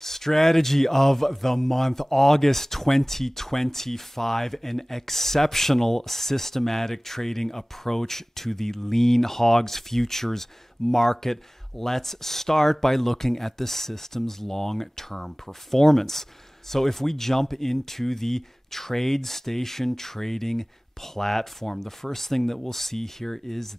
Strategy of the month, August 2025, an exceptional systematic trading approach to the lean hogs futures market. Let's start by looking at the system's long term performance. So, if we jump into the TradeStation trading platform, the first thing that we'll see here is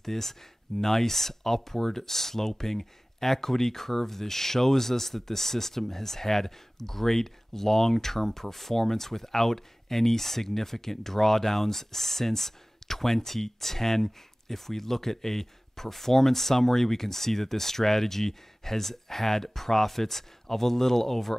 this nice upward sloping equity curve. This shows us that the system has had great long term performance without any significant drawdowns since 2010. If we look at a performance summary, we can see that this strategy has had profits of a little over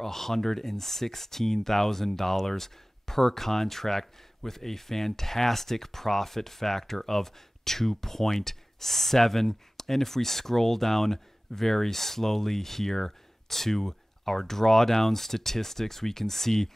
$116,000 per contract with a fantastic profit factor of 2.7. And if we scroll down very slowly here to our drawdown statistics. We can see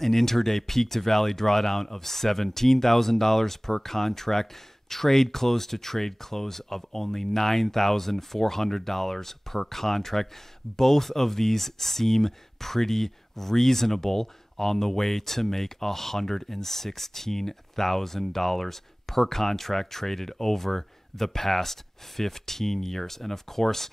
an intraday peak to valley drawdown of $17,000 per contract, trade close to trade close of only $9,400 per contract. Both of these seem pretty reasonable on the way to make $116,000 per contract traded over the past 15 years. And of course,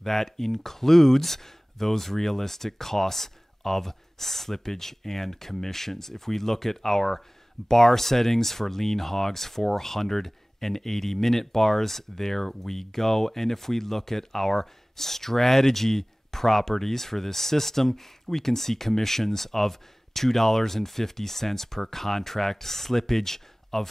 that includes those realistic costs of slippage and commissions. If we look at our bar settings for lean hogs, 480 minute bars, there we go. And if we look at our strategy properties for this system, we can see commissions of $2.50 per contract, slippage of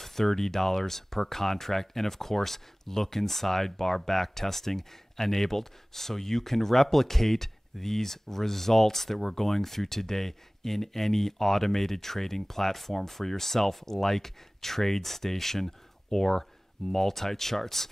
$30 per contract, and of course, look inside bar back testing enabled. So you can replicate these results that we're going through today in any automated trading platform for yourself, like TradeStation or MultiCharts.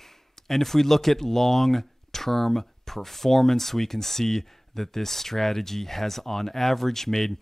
And if we look at long term performance, we can see that this strategy has on average made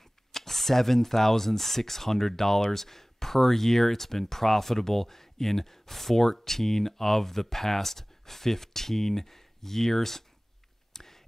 $7,600 per year. It's been profitable in 14 of the past 15 years.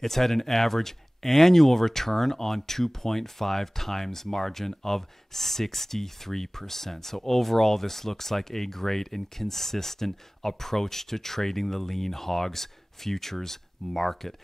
It's had an average annual return on 2.5 times margin of 63%. So, overall, this looks like a great and consistent approach to trading the lean hogs futures market.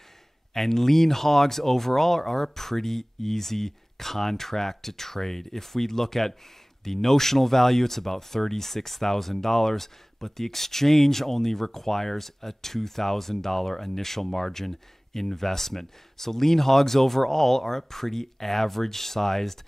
And lean hogs overall are a pretty easy contract to trade. If we look at the notional value, it's about $36,000, but the exchange only requires a $2,000 initial margin investment. So lean hogs overall are a pretty average sized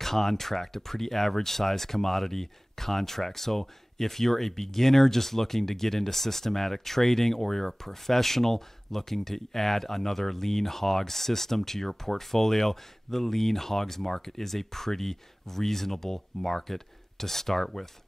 contract, a pretty average sized commodity contract. So if you're a beginner just looking to get into systematic trading, or you're a professional looking to add another lean hogs system to your portfolio, the lean hogs market is a pretty reasonable market to start with.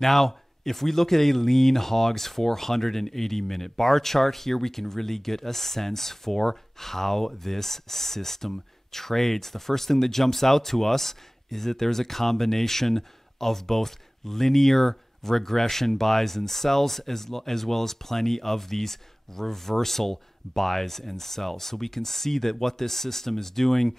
Now, if we look at a lean hogs 480 minute bar chart here, we can really get a sense for how this system trades. The first thing that jumps out to us is that there's a combination of both linear regression buys and sells, as, as well as plenty of these reversal buys and sells. So we can see that what this system is doing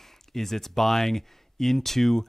is it's buying into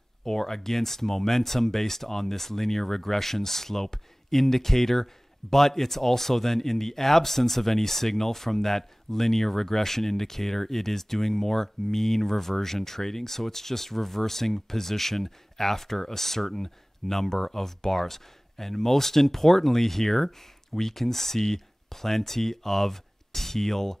or against momentum based on this linear regression slope indicator. But it's also then in the absence of any signal from that linear regression indicator, it is doing more mean reversion trading. So it's just reversing position after a certain number of bars. And most importantly, here we can see plenty of teal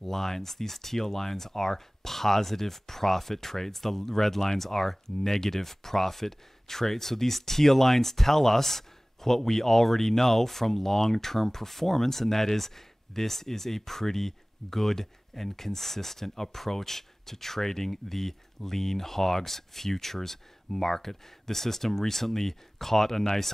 lines. These teal lines are positive profit trades, the red lines are negative profit trades. So these teal lines tell us what we already know from long term performance, and that is this is a pretty good and consistent approach to trading the lean hogs futures market. The system recently caught a nice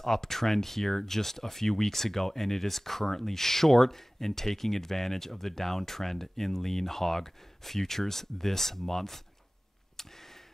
uptrend here just a few weeks ago, and it is currently short and taking advantage of the downtrend in lean hog futures this month.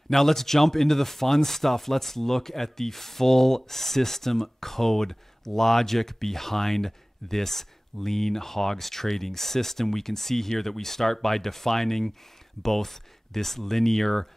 Now, let's jump into the fun stuff. Let's look at the full system code logic behind this lean hogs trading system. We can see here that we start by defining both this linear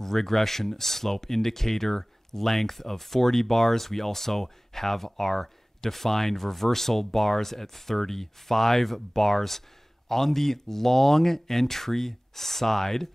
regression slope indicator length of 40 bars. We also have our defined reversal bars at 35 bars. On the long entry side,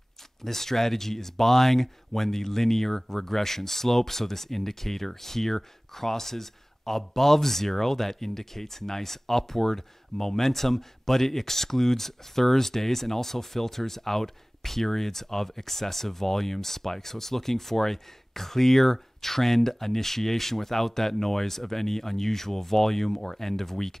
this strategy is buying when the linear regression slope, so this indicator here crosses above zero. That indicates nice upward momentum, but it excludes Thursdays and also filters out periods of excessive volume spike. So it's looking for a clear trend initiation without that noise of any unusual volume or end of week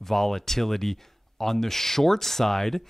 volatility. On the short side,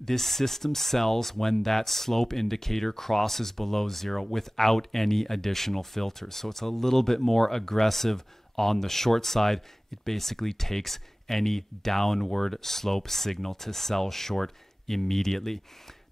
this system sells when that slope indicator crosses below zero without any additional filters. So it's a little bit more aggressive on the short side. It basically takes any downward slope signal to sell short immediately.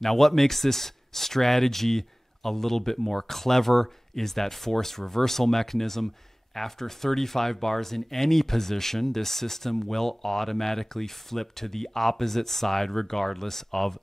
Now, what makes this strategy a little bit more clever is that force reversal mechanism. After 35 bars in any position, this system will automatically flip to the opposite side regardless of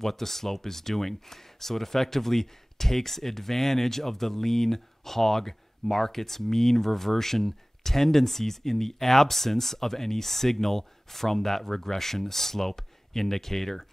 what the slope is doing. So it effectively takes advantage of the lean hog market's mean reversion tendencies in the absence of any signal from that regression slope indicator.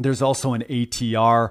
There's also an ATR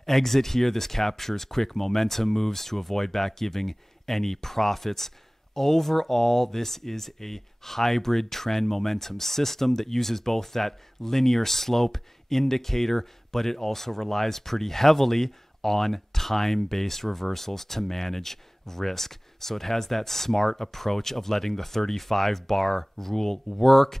exit here. This captures quick momentum moves to avoid back giving any profits. Overall, this is a hybrid trend momentum system that uses both that linear slope indicator, but it also relies pretty heavily on time based reversals to manage risk. So it has that smart approach of letting the 35 bar rule work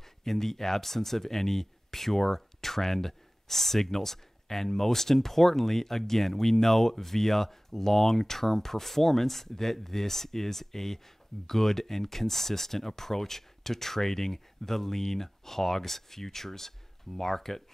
in the absence of any pure trend signals. And most importantly, again, we know via long term performance that this is a good and consistent approach to trading the lean hogs futures market.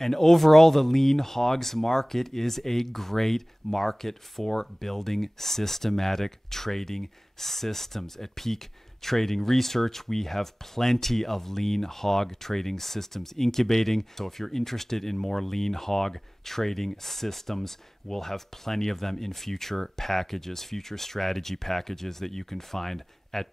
And overall, the lean hogs market is a great market for building systematic trading systems. At peak trading research. We have plenty of lean hog trading systems incubating. So if you're interested in more lean hog trading systems, we'll have plenty of them in future packages, future strategy packages that you can find at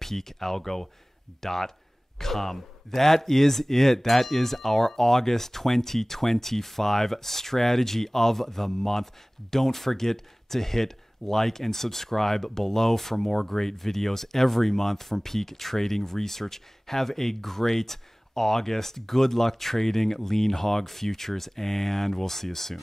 peakalgo.com. That is it. That is our August 2025 strategy of the month. Don't forget to hit like and subscribe below for more great videos every month from Peak Trading Research. Have a great August. Good luck trading lean hog futures, and we'll see you soon.